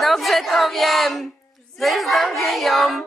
Dobrze to wiem, że zdrowie ją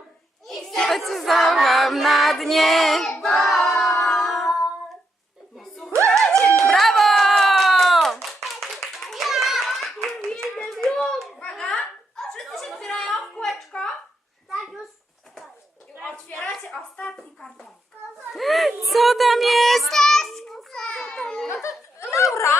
precyzowałam na dnie. Brawo! Uwaga! Wszyscy się otwierają w kółeczko. Otwieracie ostatni karton. Co tam jest? No to Laura!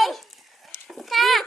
Ej! Tak!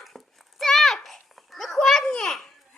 Tak! Dokładnie!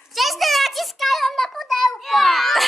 Wszyscy naciskają na pudełko!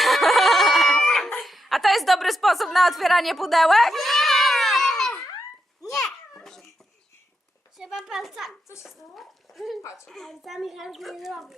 A to jest dobry sposób na otwieranie pudełek? Nie! Nie! Trzeba palcami. Co się stało? Palcami Hulk nie robi.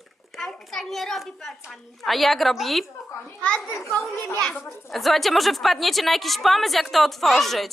Tak nie robi palcami. A jak robi? Spokojnie. Tylko umie miasto. Słuchajcie, może wpadniecie na jakiś pomysł, jak to otworzyć.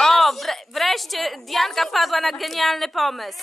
O, wre wreszcie Dianka wpadła na genialny pomysł.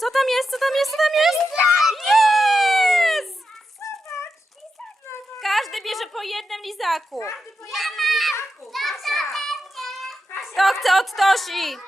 Co tam jest? Co tam jest? Co tam jest? Jest! Każdy bierze po jednym lizaku. Każdy po jednym lizaku. Kasia! Kto chce od Tosi?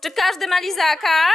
Czy każdy ma lizaka?